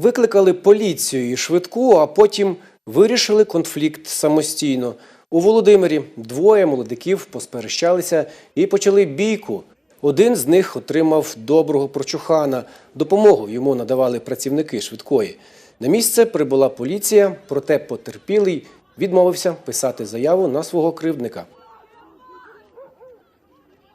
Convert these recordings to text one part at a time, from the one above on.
викликали поліцію і швидку, а потім вирішили конфлікт самостійно. У Володимирі двоє молодиків посперещалися і почали бійку. Один з них отримав доброго прочухана. Допомогу йому надавали працівники швидкої. На місце прибула поліція, проте потерпілий відмовився писати заяву на свого кривдника.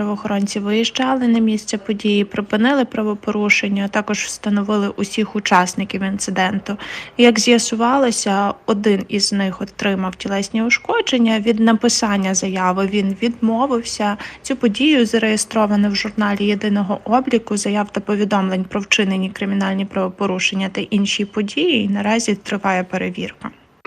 Правоохоронці виїжджали на місце події, припинили правопорушення, а також встановили усіх учасників інциденту. Як з'ясувалося, один із них отримав тілесні ушкодження. Від написання заяви він відмовився. Цю подію зареєстровано в журналі єдиного обліку заяв та повідомлень про вчинені кримінальні правопорушення та інші події. І наразі триває перевірка.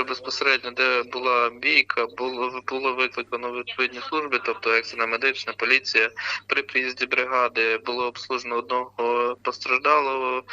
Безпосередньо, де була бійка, було було викликано відповідні служби, тобто екстрена медична поліція. При приїзді бригади було обслужено одного постраждалого.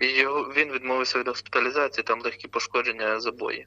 і Його він відмовився від госпіталізації, там легкі пошкодження забої.